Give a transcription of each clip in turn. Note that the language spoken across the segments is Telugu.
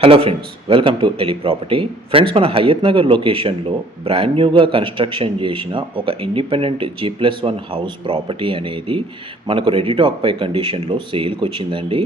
హలో ఫ్రెండ్స్ వెల్కమ్ టు ఎలి ప్రాపర్టీ ఫ్రెండ్స్ మన హయత్ నగర్ లొకేషన్లో బ్రాండ్ న్యూగా కన్స్ట్రక్షన్ చేసిన ఒక independent G plus one house property అనేది మనకు రెడీ టు ఆక్పై కండిషన్లో సేల్కి వచ్చిందండి.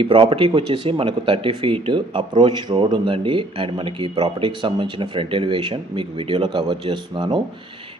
ఈ ప్రాపర్టీకి వచ్చేసి మనకు థర్టీ ఫీట్ అప్రోచ్ రోడ్ ఉందండి. అండ్ మనకి ప్రాపర్టీకి సంబంధించిన ఫ్రంట్ ఎలివేషన్ మీకు వీడియోలో కవర్ చేస్తున్నాను.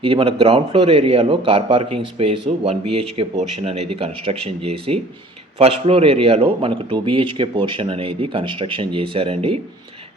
ఇది మన గ్రౌండ్ ఫ్లోర్ ఏరియాలో car parking space one BHK portion అనేది కన్స్ట్రక్షన్ చేసి ఫస్ట్ ఫ్లోర్ ఏరియాలో మనకు టూ బీహెచ్కే పోర్షన్ అనేది కన్స్ట్రక్షన్ చేశారండి.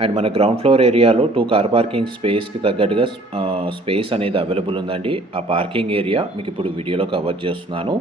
అండ్ మన గ్రౌండ్ ఫ్లోర్ ఏరియాలో టూ కార్ పార్కింగ్ స్పేస్కి తగ్గట్టుగా స్పేస్ అనేది అవైలబుల్ ఉందండి. ఆ పార్కింగ్ ఏరియా మీకు ఇప్పుడు వీడియోలో కవర్ చేస్తున్నాను.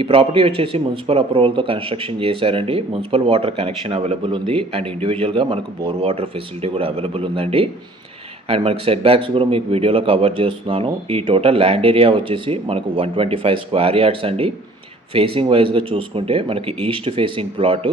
ఈ ప్రాపర్టీ వచ్చేసి మున్సిపల్ అప్రూవల్తో కన్స్ట్రక్షన్ చేశారండి. మున్సిపల్ వాటర్ కనెక్షన్ అవైలబుల్ ఉంది. అండ్ ఇండివిజువల్గా మనకు బోర్ వాటర్ ఫెసిలిటీ కూడా అవైలబుల్ ఉందండి. అండ్ మనకి సెట్ బ్యాక్స్ కూడా మీకు వీడియోలో కవర్ చేస్తున్నాను. ఈ టోటల్ ల్యాండ్ ఏరియా వచ్చేసి మనకు one twenty five square yards అండి. ఫేసింగ్ వైజ్గా చూసుకుంటే మనకి east facing plot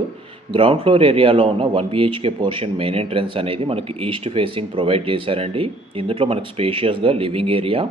ground floor ఏరియాలో ఉన్న one BHK portion main entrance అనేది మనకి ఈస్ట్ ఫేసింగ్ ప్రొవైడ్ చేశారండి. ఇందులో మనకు స్పేషియస్గా లివింగ్ ఏరియా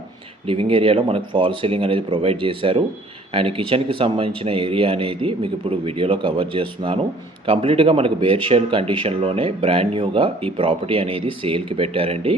లివింగ్ ఏరియాలో మనకు ఫాల్ సీలింగ్ అనేది ప్రొవైడ్ చేశారు. అండ్ కిచెన్కి సంబంధించిన ఏరియా అనేది మీకు ఇప్పుడు వీడియోలో కవర్ చేస్తున్నాను. కంప్లీట్గా మనకు బేర్షెల్ కండిషన్లోనే బ్రాండ్ న్యూగా ఈ ప్రాపర్టీ అనేది సేల్కి పెట్టారండి.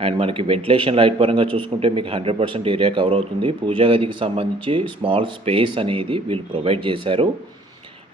అండ్ మనకి వెంటిలేషన్ లైట్ పరంగా చూసుకుంటే మీకు హండ్రెడ్ పర్సెంట్ ఏరియా కవర్ అవుతుంది. పూజా గదికి సంబంధించి స్మాల్ స్పేస్ అనేది వీళ్ళు ప్రొవైడ్ చేశారు.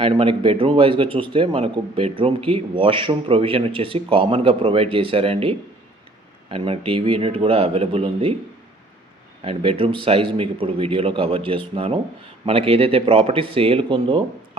అండ్ మనకి బెడ్రూమ్ వైజ్గా చూస్తే మనకు బెడ్రూమ్కి వాష్రూమ్ ప్రొవిజన్ వచ్చేసి కామన్గా ప్రొవైడ్ చేశారండి. అండ్ మనకి టీవీ యూనిట్ కూడా అవైలబుల్ ఉంది. అండ్ బెడ్రూమ్ సైజ్ మీకు ఇప్పుడు వీడియోలో కవర్ చేస్తున్నాను. మనకి ఏదైతే ప్రాపర్టీ సేల్కు ఉందో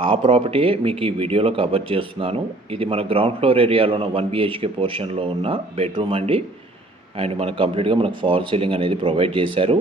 ఆ ప్రాపర్టీయే మీకు ఈ వీడియోలో కవర్ చేస్తున్నాను. ఇది మన గ్రౌండ్ ఫ్లోర్ ఏరియాలో ఉన్న వన్ బిహెచ్కే పోర్షన్లో ఉన్న బెడ్రూమ్ అండి. అండ్ మనకు కంప్లీట్గా మనకు ఫాల్ సీలింగ్ అనేది ప్రొవైడ్ చేశారు.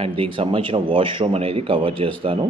అండ్ దీనికి సంబంధించిన వాష్రూమ్ అనేది కవర్ చేస్తాను.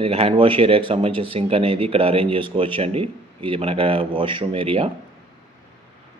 మీకు హ్యాండ్ వాష్ ఏరియాకి సంబంధించిన సింక్ అనేది ఇక్కడ అరేంజ్ చేసుకోవచ్చు అండి ఇది మనకు washroom area.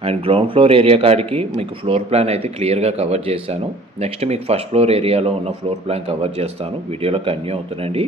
And ground floor area కాడికి మీకు ఫ్లోర్ ప్లాన్ అయితే క్లియర్గా కవర్ చేశాను. నెక్స్ట్ మీకు ఫస్ట్ ఫ్లోర్ ఏరియాలో ఉన్న ఫ్లోర్ ప్లాన్ కవర్ చేస్తాను. వీడియోలో కన్యూ అవుతుందండి.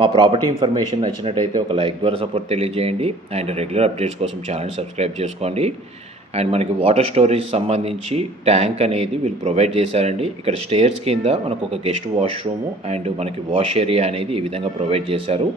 మా ప్రాపర్టీ ఇన్ఫర్మేషన్ నచ్చినట్టయితే ఒక లైక్ ద్వారా సపోర్ట్ తెలియజేయండి. అండ్ రెగ్యులర్ అప్డేట్స్ కోసం ఛానల్ సబ్స్క్రైబ్ చేసుకోండి. అండ్ మనకి వాటర్ స్టోరేజ్ సంబంధించి ట్యాంక్ అనేది వీళ్ళు ప్రొవైడ్ చేశారండి. ఇక్కడ స్టేర్స్ కింద మనకు ఒక గెస్ట్ వాష్రూము అండ్ మనకి వాష్ ఏరియా అనేది ఈ విధంగా ప్రొవైడ్ చేశారు.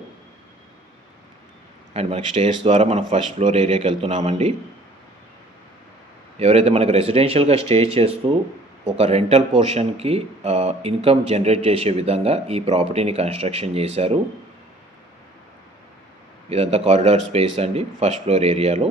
అండ్ మనకి స్టేర్స్ ద్వారా మనం ఫస్ట్ ఫ్లోర్ ఏరియాకి వెళ్తున్నామండి. ఎవరైతే మనకు రెసిడెన్షియల్గా స్టే చేస్తూ ఒక రెంటల్ పోర్షన్కి ఇన్కమ్ జనరేట్ చేసే విధంగా ఈ ప్రాపర్టీని కన్స్ట్రక్షన్ చేశారు. ఇదంతా కారిడార్ స్పేస్ అండి ఫస్ట్ ఫ్లోర్ ఏరియాలో.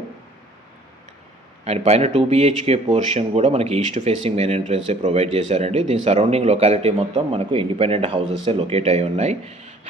అండ్ పైన టూ బీహెచ్కే పోర్షన్ కూడా మనకి ఈస్ట్ ఫేసింగ్ మెయిన్ ఎంట్రన్సే ప్రొవైడ్ చేశారండి. దీని సరౌండింగ్ లొకాలిటీ మొత్తం మనకు ఇండిపెండెంట్ హౌసెస్ లొకేట్ అయి ఉన్నాయి.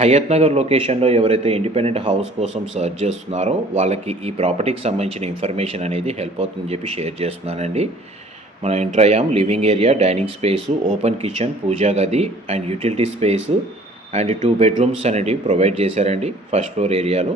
హయత్ నగర్ లొకేషన్లో ఎవరైతే ఇండిపెండెంట్ హౌస్ కోసం సర్చ్ చేస్తున్నారో వాళ్ళకి ఈ ప్రాపర్టీకి సంబంధించిన ఇన్ఫర్మేషన్ అనేది హెల్ప్ అవుతుందని చెప్పి షేర్ చేస్తున్నానండి. మనం ఎంటర్ అయ్యాం living area dining space open kitchen puja గది and utility space and two bedrooms అనేవి ప్రొవైడ్ చేశారండి. ఫస్ట్ ఫ్లోర్ ఏరియాలో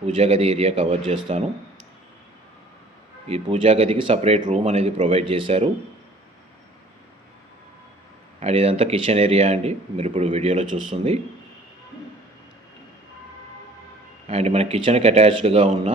పూజా గది ఏరియా కవర్ చేస్తాను. ఈ పూజా గదికి సపరేట్ రూమ్ అనేది ప్రొవైడ్ చేశారు. అండ్ ఇదంతా కిచెన్ ఏరియా అండి. మీరు ఇప్పుడు వీడియోలో చూస్తుంది. అండ్ మన కిచెన్కి అటాచ్డ్గా ఉన్న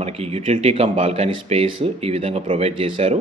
మనకి యూటిలిటీ కమ్ బాల్కనీ స్పేస్ ఈ విధంగా ప్రొవైడ్ చేశారు.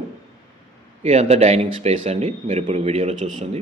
ఇదంతా డైనింగ్ స్పేస్ అండి. మీరు ఇప్పుడు వీడియోలో చూస్తుంది.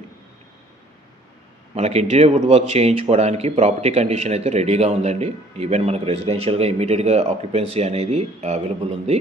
మనకి ఇంటీరియర్ వుడ్ వర్క్ చేయించుకోవడానికి ప్రాపర్టీ కండిషన్ అయితే రెడీగా ఉందండి. ఈవెన్ మనకు రెసిడెన్షియల్గా ఇమీడియట్గా ఆక్యుపెన్సీ అనేది అవైలబుల్ ఉంది.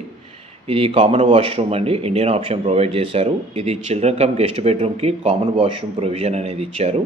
ఇది కామన్ వాష్రూమ్ అండి. ఇండియన్ ఆప్షన్ ప్రొవైడ్ చేశారు. ఇది చిల్డ్రన్ కమ్ గెస్ట్ బెడ్రూమ్కి కామన్ వాష్రూమ్ ప్రొవిజన్ అనేది ఇచ్చారు.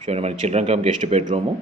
చూడండి మనకి చిల్డ్రన్ కమ్ గెస్ట్ బెడ్రూము.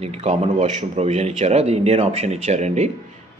దీనికి కామన్ వాష్రూమ్ ప్రొవిజన్ ఇచ్చారు. అది ఇండియన్ ఆప్షన్ ఇచ్చారండి.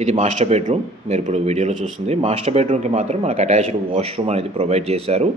ఇది మాస్టర్ బెడ్రూమ్. మీరు ఇప్పుడు వీడియోలో చూస్తుంది. మాస్టర్ బెడ్రూమ్కి మాత్రం మనకు అటాచ్డ్ వాష్రూమ్ అనేది ప్రొవైడ్ చేశారు.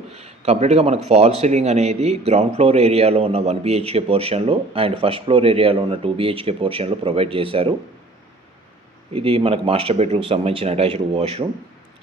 కంప్లీట్గా మనకు ఫాల్ సీలింగ్ అనేది గ్రౌండ్ ఫ్లోర్ ఏరియాలో ఉన్న వన్ బీహెచ్కే పోర్షన్లో అండ్ ఫస్ట్ ఫ్లోర్ ఏరియాలో ఉన్న టూ బీహెచ్కే పోర్షన్లో ప్రొవైడ్ చేశారు. ఇది మనకు మాస్టర్ బెడ్రూమ్కి సంబంధించిన అటాచ్డ్ వాష్రూమ్.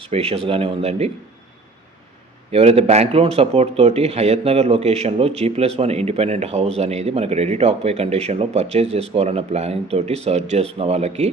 స్పేషియస్గానే ఉందండి. ఎవరైతే బ్యాంక్ లోన్ సపోర్ట్ తోటి హయత్ నగర్ లొకేషన్లో G plus one independent house అనేది మనకు రెడీ టాక్ పై కండిషన్లో పర్చేస్ చేసుకోవాలన్న ప్లానింగ్ తోటి సర్చ్ చేస్తున్న వాళ్ళకి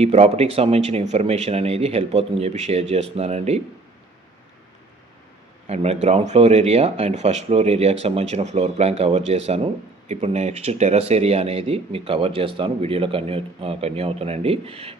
ఈ ప్రాపర్టీకి సంబంధించిన ఇన్ఫర్మేషన్ అనేది హెల్ప్ అవుతుందని చెప్పి షేర్ చేస్తున్నానండి. అండ్ మన ground floor area and first floor ఏరియాకి సంబంధించిన ఫ్లోర్ ప్లాన్ కవర్ చేశాను. ఇప్పుడు నెక్స్ట్ టెర్రస్ ఏరియా అనేది మీకు కవర్ చేస్తాను. వీడియోలో కన్యూ కన్యూ అవుతుందండి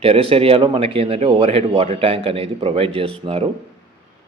టెర్రస్ ఏరియాలో మనకి ఏంటంటే ఓవర్ హెడ్ వాటర్ ట్యాంక్ అనేది ప్రొవైడ్ చేస్తున్నారు.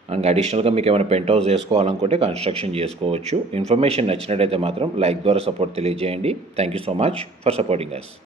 అండ్ అడిషనల్గా మీకు ఏమైనా పెంట్ హౌస్ చేసుకోవాలనుకుంటే కన్స్ట్రక్షన్ చేసుకోవచ్చు. ఇన్ఫర్మేషన్ నచ్చినట్టయితే మాత్రం లైక్ ద్వారా సపోర్ట్ తెలియజేయండి. Thank you so much for supporting us